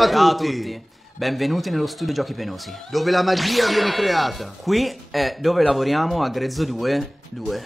Ciao a Ciao a tutti. tutti. Benvenuti nello studio Giochi Penosi. Dove la magia viene creata. Qui è dove lavoriamo a Grezzo 2 2.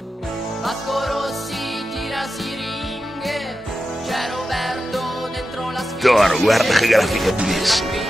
Vasco Rossi tira siringhe, c'è Roberto dentro la sfida. Toro, guarda che grafica bellissima.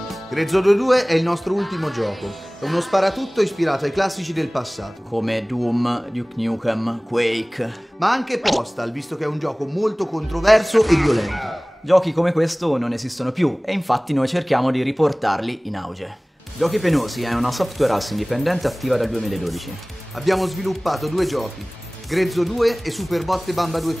Dai. Grezzo 22 è il nostro ultimo gioco. È uno sparatutto ispirato ai classici del passato. Come Doom, Duke Nukem, Quake. Ma anche Postal, visto che è un gioco molto controverso e violento. Giochi come questo non esistono più e infatti noi cerchiamo di riportarli in auge. Giochi Penosi è una software house indipendente attiva dal 2012. Abbiamo sviluppato due giochi, Grezzo 2 e Superbot e Bamba 2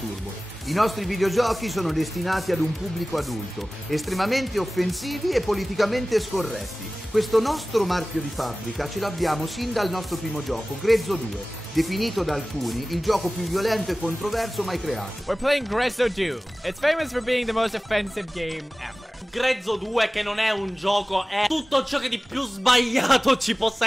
Turbo. I nostri videogiochi sono destinati ad un pubblico adulto, estremamente offensivi e politicamente scorretti. Questo nostro marchio di fabbrica ce l'abbiamo sin dal nostro primo gioco, Grezzo 2, definito da alcuni il gioco più violento e controverso mai creato. We're playing Grezzo 2. It's famous for being the most offensive game ever. Grezzo 2 che non è un gioco, è tutto ciò che di più sbagliato ci possa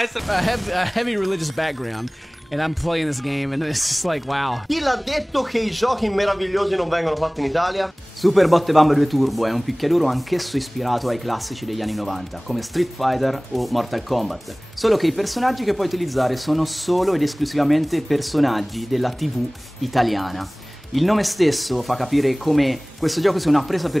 essere. I have a heavy religious background, and I'm playing this game, and it's just like, wow. Chi l'ha detto che i giochi meravigliosi non vengono fatti in Italia? Superbot e Bamba 2 Turbo è un picchiaduro anch'esso ispirato ai classici degli anni 90, come Street Fighter o Mortal Kombat, solo che i personaggi che puoi utilizzare sono solo ed esclusivamente personaggi della TV italiana. Il nome stesso fa capire come questo gioco sia una presa per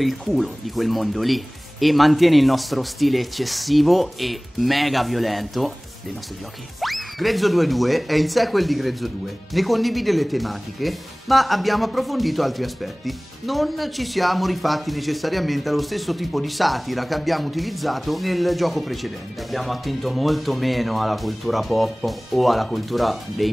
il culo di quel mondo lì e mantiene il nostro stile eccessivo e mega violento dei nostri giochi. Grezzo 2.2 è il sequel di Grezzo 2, ne condivide le tematiche, ma abbiamo approfondito altri aspetti. Non ci siamo rifatti necessariamente allo stesso tipo di satira che abbiamo utilizzato nel gioco precedente. Abbiamo attinto molto meno alla cultura pop o alla cultura dei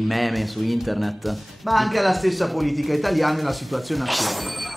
meme su internet. ma anche alla stessa politica italiana e alla situazione attuale.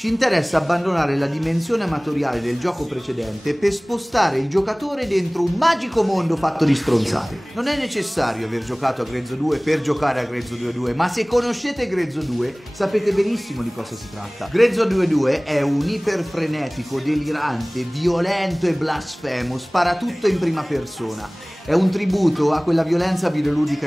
Ci interessa abbandonare la dimensione amatoriale del gioco precedente per spostare il giocatore dentro un magico mondo fatto di stronzate. Non è necessario aver giocato a Grezzo 2 per giocare a Grezzo 2.2, ma se conoscete Grezzo 2 sapete benissimo di cosa si tratta. Grezzo 2.2 è un iperfrenetico, delirante, violento e blasfemo, spara tutto in prima persona. È un tributo a quella violenza videoludica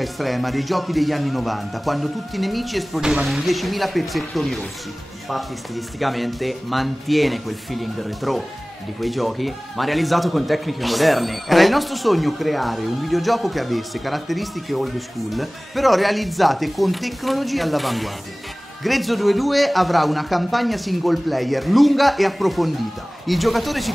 estrema dei giochi degli anni 90, quando tutti i nemici esplodevano in 10.000 pezzettoni rossi. Infatti stilisticamente mantiene quel feeling retro di quei giochi, ma realizzato con tecniche moderne. Era il nostro sogno creare un videogioco che avesse caratteristiche old school, però realizzate con tecnologie all'avanguardia. Grezzo 2.2 avrà una campagna single player lunga e approfondita. Il giocatore si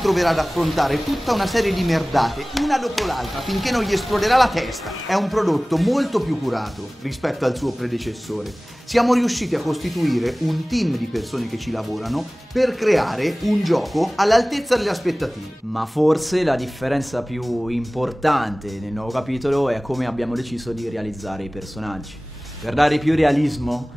troverà ad affrontare tutta una serie di merdate, una dopo l'altra, finché non gli esploderà la testa. È un prodotto molto più curato rispetto al suo predecessore. Siamo riusciti a costituire un team di persone che ci lavorano per creare un gioco all'altezza delle aspettative. Ma forse la differenza più importante nel nuovo capitolo è come abbiamo deciso di realizzare i personaggi. Per dare più realismo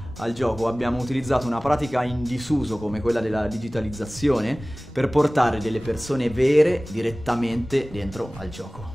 al gioco abbiamo utilizzato una pratica in disuso come quella della digitalizzazione per portare delle persone vere direttamente dentro al gioco.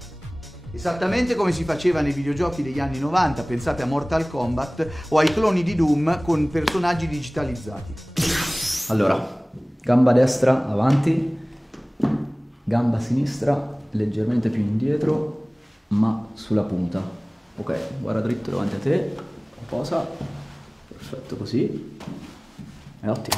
Esattamente come si faceva nei videogiochi degli anni 90, pensate a Mortal Kombat o ai cloni di Doom con personaggi digitalizzati. Allora, gamba destra avanti, gamba sinistra leggermente più indietro, ma sulla punta. Ok, guarda dritto davanti a te, posa, perfetto così, è ottimo.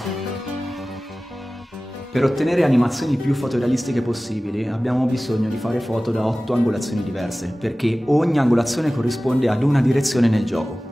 Per ottenere animazioni più fotorealistiche possibili abbiamo bisogno di fare foto da 8 angolazioni diverse, perché ogni angolazione corrisponde ad una direzione nel gioco.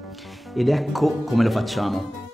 Ed ecco come lo facciamo.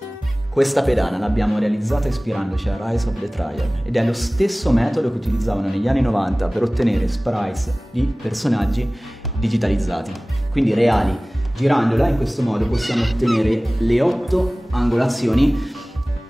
Questa pedana l'abbiamo realizzata ispirandoci a Rise of the Triad ed è lo stesso metodo che utilizzavano negli anni 90 per ottenere sprites di personaggi digitalizzati, quindi reali. Girandola in questo modo possiamo ottenere le 8 angolazioni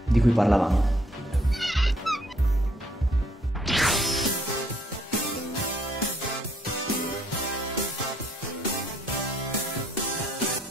di cui parlavamo.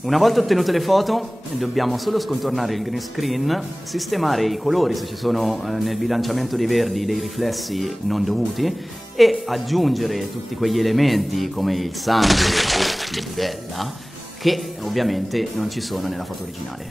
Una volta ottenute le foto, dobbiamo solo scontornare il green screen, sistemare i colori se ci sono eh, nel bilanciamento dei verdi dei riflessi non dovuti e aggiungere tutti quegli elementi come il sangue e le budella che ovviamente non ci sono nella foto originale.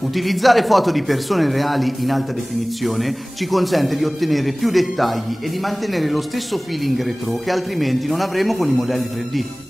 Utilizzare foto di persone reali in alta definizione ci consente di ottenere più dettagli e di mantenere lo stesso feeling retro che altrimenti non avremo con i modelli 3D.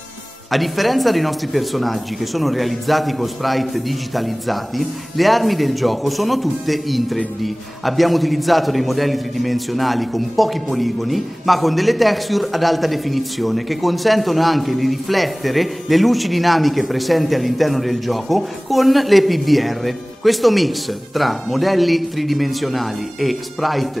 A differenza dei nostri personaggi che sono realizzati con sprite digitalizzati, le armi del gioco sono tutte in 3D. Abbiamo utilizzato dei modelli tridimensionali con pochi poligoni, ma con delle texture ad alta definizione che consentono anche di riflettere le luci dinamiche presenti all'interno del gioco con le PBR. Questo mix tra modelli tridimensionali e sprite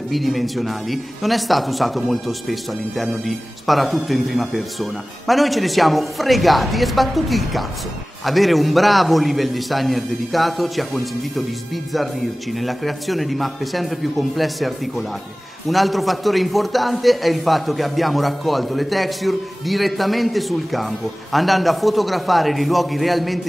bidimensionali non è stato usato molto spesso all'interno di Sparatutto in prima persona, ma noi ce ne siamo fregati e sbattuti il cazzo. Avere un bravo level designer dedicato ci ha consentito di sbizzarrirci nella creazione di mappe sempre più complesse e articolate. Un altro fattore importante è il fatto che abbiamo raccolto le texture direttamente sul campo, andando a fotografare dei luoghi realmente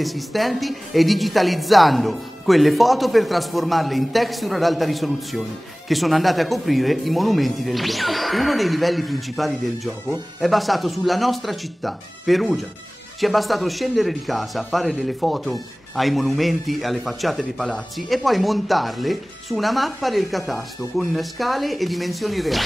esistenti e digitalizzando quelle foto per trasformarle in texture ad alta risoluzione che sono andate a coprire i monumenti del gioco. Uno dei livelli principali del gioco è basato sulla nostra città, Perugia. Ci è bastato scendere di casa, fare delle foto ai monumenti e alle facciate dei palazzi e poi montarle su una mappa del catasto con scale e dimensioni reali.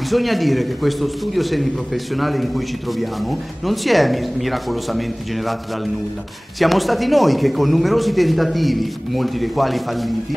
Bisogna dire che questo studio semiprofessionale in cui ci troviamo non si è mi- miracolosamente generato dal nulla. Siamo stati noi che con numerosi tentativi, molti dei quali falliti,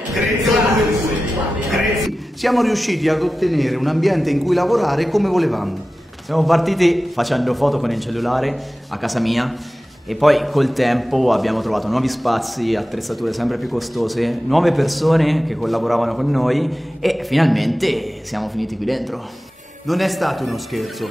siamo riusciti ad ottenere un ambiente in cui lavorare come volevamo. Siamo partiti facendo foto con il cellulare a casa mia e poi col tempo abbiamo trovato nuovi spazi, attrezzature sempre più costose, nuove persone che collaboravano con noi e finalmente siamo finiti qui dentro. Non è stato uno scherzo,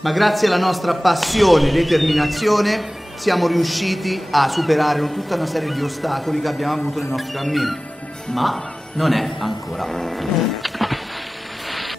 ma grazie alla nostra passione e determinazione siamo riusciti a superare tutta una serie di ostacoli che abbiamo avuto nel nostro cammino. Ma non è ancora finito.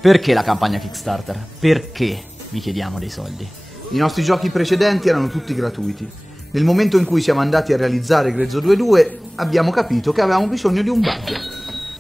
Perché la campagna Kickstarter? Perché vi chiediamo dei soldi? I nostri giochi precedenti erano tutti gratuiti. Nel momento in cui siamo andati a realizzare Grezzo 2.2 abbiamo capito che avevamo bisogno di un budget.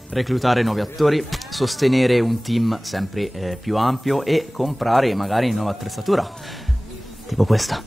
reclutare nuovi attori, sostenere un team sempre eh, più ampio e comprare magari nuova attrezzatura. Tipo questa.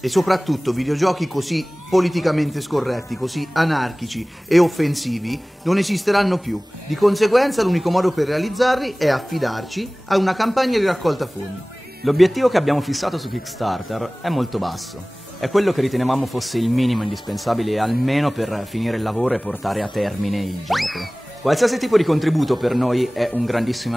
E soprattutto videogiochi così politicamente scorretti, così anarchici e offensivi non esisteranno più. Di conseguenza l'unico modo per realizzarli è affidarci a una campagna di raccolta fondi. L'obiettivo che abbiamo fissato su Kickstarter è molto basso. È quello che ritenevamo fosse il minimo indispensabile almeno per finire il lavoro e portare a termine il gioco. Qualsiasi tipo di contributo per noi è un grandissimo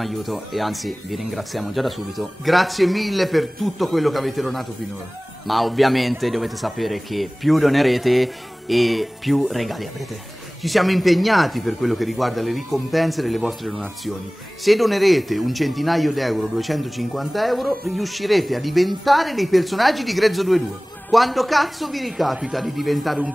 aiuto e anzi vi ringraziamo già da subito, Grazie mille per tutto quello che avete donato finora. ma ovviamente dovete sapere che più donerete e più regali avrete. Ci siamo impegnati per quello che riguarda le ricompense delle vostre donazioni. Se donerete un centinaio d'euro, 250 euro, riuscirete a diventare dei personaggi di Grezzo 2.2. Quando cazzo vi ricapita di diventare un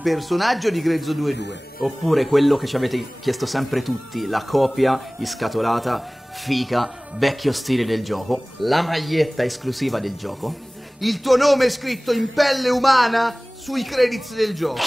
personaggio di Grezzo 2.2? Oppure quello che ci avete chiesto sempre tutti, la copia iscatolata, fica, vecchio stile del gioco, la maglietta esclusiva del gioco. Il tuo nome è scritto in pelle umana sui credits del gioco.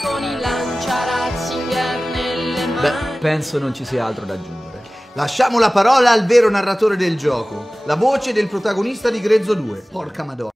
Con i lanciarazzinger nelle mani Beh, penso non ci sia altro da aggiungere. Lasciamo la parola al vero narratore del gioco, la voce del protagonista di Grezzo 2. Porca madonna.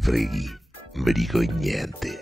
Freghi, non vi dico niente.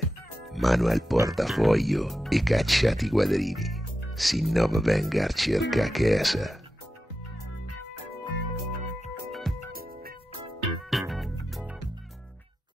Mano al portafoglio e cacciati i quadrini. Se no venga a cercare casa.